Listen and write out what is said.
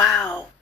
Wow.